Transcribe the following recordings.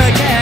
again.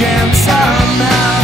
again somehow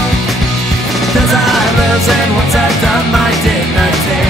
Cause I'm losing what's left of my dignity.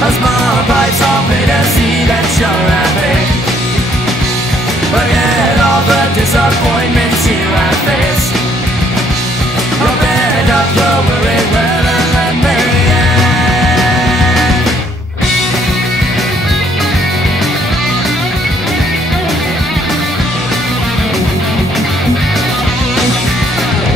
A small bite's all me to see that you're happy. Forget all the disappointment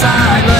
Cause